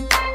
ഇത്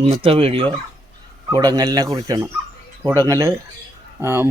ഇന്നത്തെ വീഡിയോ കുടങ്ങലിനെ കുറിച്ചാണ്. കുടങ്ങൽ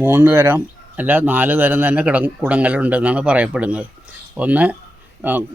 മൂന്ന് തരം അല്ല നാല് തരം തന്നെ കിട കുടങ്ങലുണ്ടെന്നാണ് പറയപ്പെടുന്നത്. ഒന്ന്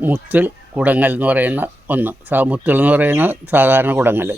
മുത്തിൽ കുടങ്ങൽ എന്ന് പറയുന്ന ഒന്ന്. മുത്തിൽ എന്ന് പറയുന്ന സാധാരണ കുടങ്ങൽ.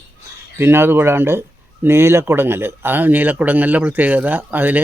പിന്നെ അതുകൂടാണ്ട് നീലക്കുടങ്ങൽ. ആ നീലക്കുടങ്ങലിന്റെ പ്രത്യേകത അതിൽ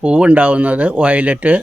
പൂവുണ്ടാവുന്നത് വയലറ്റ്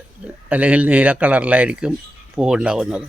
അല്ലെങ്കിൽ നീല കളറിലായിരിക്കും പൂവുണ്ടാവുന്നത്.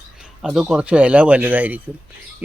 അത് കുറച്ച് വില വലുതായിരിക്കും.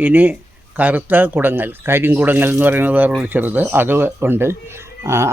ഇനി കറുത്ത കുടങ്ങൽ കരിങ്കുടങ്ങൽ എന്ന് പറയുന്നത് വേറൊരു ചെറുത്. അത് ഉണ്ട്.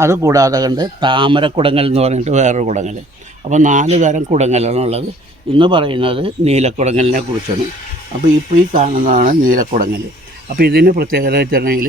അത് കൂടാതെ കണ്ട് താമരക്കുടങ്ങൽ എന്ന് പറഞ്ഞിട്ട് വേറൊരു കുടങ്ങൽ. അപ്പോൾ നാല് തരം കുടങ്ങലാണുള്ളത് ഇന്ന് പറയുന്നത് നീലക്കുടങ്ങലിനെ കുറിച്ചാണ്. അപ്പോൾ ഇപ്പോൾ ഈ കാണുന്നതാണ് നീലക്കുടങ്ങൽ അപ്പോൾ ഇതിന് പ്രത്യേകത വെച്ചിട്ടുണ്ടെങ്കിൽ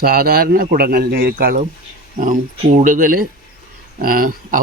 സാധാരണ കുടങ്ങലിനേക്കാളും കൂടുതൽ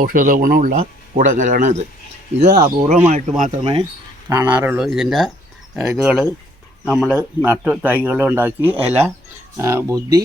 ഔഷധ ഗുണമുള്ള കുടങ്ങലാണ് ഇത്. ഇത് അപൂർവമായിട്ട് മാത്രമേ കാണാറുള്ളൂ. ഇതിന്റെ ഇതുകൾ നമ്മൾ നട്ട് തൈകൾ ഉണ്ടാക്കി ഇല ബുദ്ധി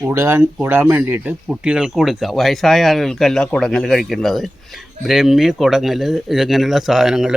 കൂടാൻ കൂടാൻ വേണ്ടിയിട്ട് കുട്ടികൾക്ക് കൊടുക്കുക. വയസ്സായ ആളുകൾക്കല്ല കുടങ്ങൽ കഴിക്കേണ്ടത്. ബ്രഹ്മി കുടങ്ങൽ ഇങ്ങനെയുള്ള സാധനങ്ങൾ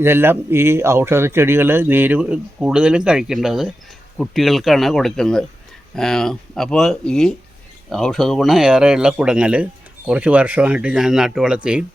ഇതെല്ലാം ഈ ഔഷധ ചെടികൾ നീര് കൂടുതലും കഴിക്കേണ്ടത് കുട്ടികൾക്കാണ് കൊടുക്കുന്നത്. അപ്പോൾ ഈ ഔഷധ ഗുണം ഏറെയുള്ള കുടങ്ങൽ കുറച്ച് വർഷമായിട്ട് ഞാൻ നട്ടു വളർത്തുകയും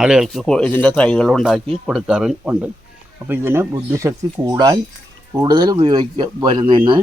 ആളുകൾക്ക് ഇതിന്റെ തൈകൾ ഉണ്ടാക്കി കൊടുക്കാറും ഉണ്ട്. അപ്പോൾ ഇതിന് ബുദ്ധിശക്തി കൂടാൻ കൂടുതൽ ഉപയോഗിക്ക വരുന്നതിന്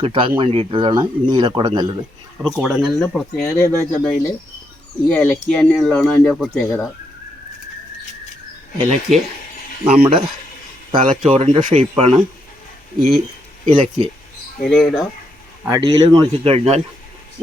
കിട്ടാൻ വേണ്ടിയിട്ടാണ് ഈ നീലക്കുടങ്ങല്ലത്. അപ്പോൾ കുടങ്ങലിന്റെ പ്രത്യേകത എന്താ വെച്ചിട്ടുണ്ടെങ്കിൽ ഈ ഇലക്കി തന്നെയുള്ളതാണ് അതിന്റെ പ്രത്യേകത. ഇലക്ക് നമ്മുടെ തലച്ചോറിന്റെ ഷേപ്പാണ് ഈ ഇലക്ക് ഇലയുടെ അടിയിൽ നോക്കിക്കഴിഞ്ഞാൽ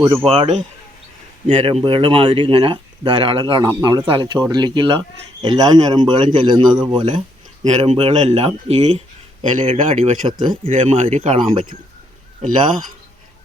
ഒരുപാട് ഞരമ്പുകൾ മാതിരി ഇങ്ങനെ ധാരാളം കാണാം. നമ്മുടെ തലച്ചോറിലേക്കുള്ള എല്ലാ ഞരമ്പുകളും ചെല്ലുന്നത് പോലെ ഞരമ്പുകളെല്ലാം ഈ ഇലയുടെ അടിവശത്ത് ഇതേമാതിരി കാണാൻ പറ്റും. എല്ലാ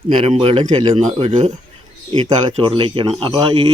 ഞരമ്പുകളും ചെല്ലുന്ന ഒരു ഈ തലച്ചോറിലേക്കാണ്. അപ്പോൾ ഈ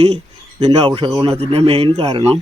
ഇതിന്റെ ഔഷധ ഗുണത്തിന്റെ മെയിൻ കാരണം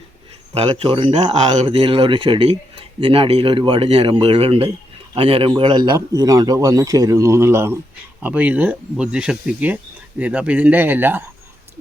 തലച്ചോറിന്റെ ആകൃതിയിലുള്ള ഒരു ചെടി ഇതിനടിയിൽ ഒരുപാട് ഞരമ്പുകളുണ്ട്. ആ ഞരമ്പുകളെല്ലാം ഇതിനോട്ട് വന്ന് ചേരുന്നു എന്നുള്ളതാണ്. അപ്പോൾ ഇത് ബുദ്ധിശക്തിക്ക് ഇത് അപ്പോൾ ഇതിന്റെ ഇല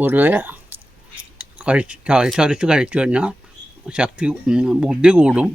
ഒരു കഴിച്ച് ചവച്ചരച്ച് കഴിച്ചു കഴിഞ്ഞാൽ ശക്തി ബുദ്ധി കൂടും.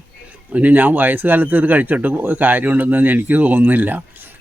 ഇനി ഞാൻ വയസ്സുകാലത്ത് ഇത് കഴിച്ചിട്ട് കാര്യമുണ്ടെന്ന് എനിക്ക് തോന്നുന്നില്ല.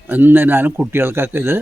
എന്നിരുന്നാലും കുട്ടികൾക്കൊക്കെ ഇത്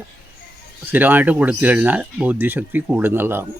സ്ഥിരമായിട്ട് കൊടുത്തു കഴിഞ്ഞാൽ ബുദ്ധിശക്തി കൂടുന്നുള്ളതാണ്.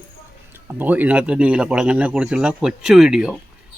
അപ്പോൾ ഇന്നത്തെ നീലക്കുടങ്ങലിനെ കുറിച്ചുള്ള കൊച്ചു വീഡിയോ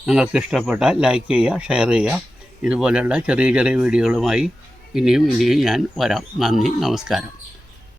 നിങ്ങൾക്ക് ഇഷ്ടപ്പെട്ടാൽ ലൈക്ക് ചെയ്യുക ഷെയർ ചെയ്യുക. ഇതുപോലെയുള്ള ചെറിയ ചെറിയ വീഡിയോകളുമായി ഇനിയും ഇനിയും ഞാൻ വരാം. നന്ദി നമസ്കാരം.